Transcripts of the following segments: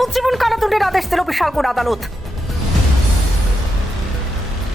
যাবজ্জীবন কারাদণ্ডের আদেশ দিল বিশালগড় আদালত।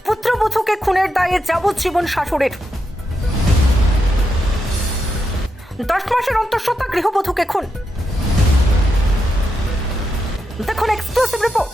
পুত্রবধূকে খুনের দায়ে যাবজ্জীবন শাশুড়ের দশ মাসের অন্তঃসত্ত্বা গৃহবধূকে খুন। দেখুন এক্সক্লুসিভ রিপোর্ট।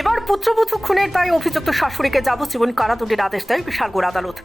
এবার পুত্রবধূ খুনের দায়ে অভিযুক্ত শাশুড়িকে যাবজ্জীবন কারাদণ্ডের আদেশ দেয় বিশালগড় আদালত।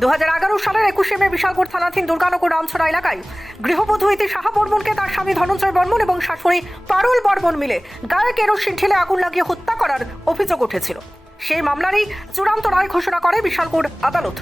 দুহাজার এগারো সালের একুশে মে বিশালগড় থানাধীন দুর্গানগর রামছড়া এলাকায় গৃহবধূ ইতি সাহা বর্মনকে তার স্বামী ধনঞ্জয় বর্মন এবং শাশুড়ি পারুল বর্মন মিলে গায়ে কেরোসিন ঠেলে আগুন লাগিয়ে হত্যা করার অভিযোগ উঠেছিল। সেই মামলারই চূড়ান্ত রায় ঘোষণা করে বিশালগড় আদালত।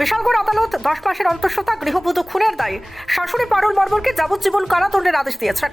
বিশালগড় আদালত দশ মাসের অন্তঃসত্ত্বা গৃহবধূ খুনের দায়ে শাশুড়ি পারুল বর্মনকে যাবজ্জীবন কারাদণ্ডের আদেশ দিয়েছেন।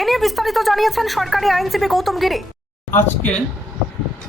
এ নিয়ে বিস্তারিত জানিয়েছেন সরকারি আইনজীবী গৌতম গিরি। আজকে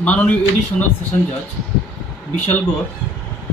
মাননীয় এডিশনাল সেশন জাজ, বিশালগড়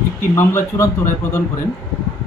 একটি মামলা চূড়ান্ত রায় প্রদান করেন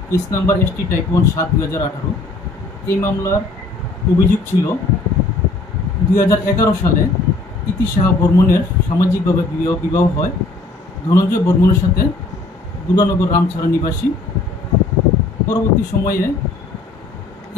case number ST type one সাত দুই হাজার আঠারো। এই মামলার অভিযোগ ছিল দুই হাজার এগারো সালে ইতি সাহা বর্মনের সামাজিকভাবে বিবাহ বিবাহ হয়। ধনঞ্জয় বর্মনের সাথে দুর্গানগর রামছাড়া নিবাসী। পরবর্তী সময়ে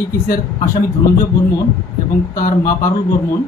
এই কেসের আসামি ধনঞ্জয় বর্মন এবং তার মা পারুল বর্মন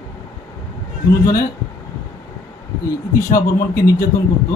দুজনে এই ইতিশা বর্মনকে নির্যাতন করত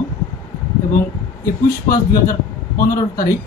এবং একুশ পাঁচ দুই হাজার পনেরো তারিখ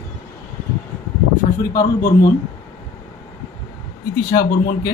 শাশুড়ি পারুল বর্মন, ইতিশা বর্মনকে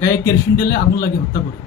গায়ে কেরোসিন ঢেলে আগুন লাগিয়ে হত্যা করে।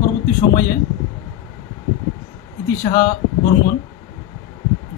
পরবর্তী সময়ে ইতিশাহা বর্মন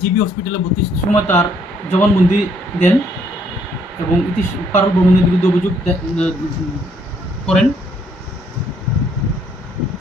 জিবি হসপিটালে ভর্তির সময় তার জবানবন্দি দেন এবং ইতিশ পারুল বর্মনের বিরুদ্ধে অভিযোগ করেন।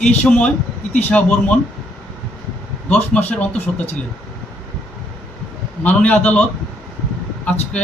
এই সময় ইতিশাহ বর্মন দশ মাসের অন্তঃসত্ত্বা ছিলেন। মাননীয় আদালত আজকে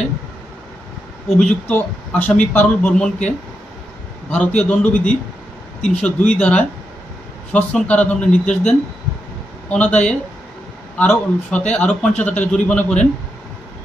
অভিযুক্ত আসামি পারুল বর্মনকে ভারতীয় দণ্ডবিধি তিনশো দুই ধারায় সশ্রম কারাদণ্ডের নির্দেশ দেন। অনাদায়ে আরও শতে আরও পঞ্চাশ হাজার টাকা জরিমানা করেন।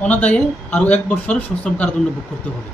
অনাদায়ে আরও এক বছরের সশ্রম কারাদণ্ড ভোগ করতে হবে।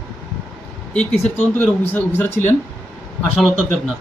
এই কেসের তদন্তকারী অফিসার অফিসার ছিলেন Ashalata Debnath.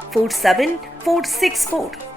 47464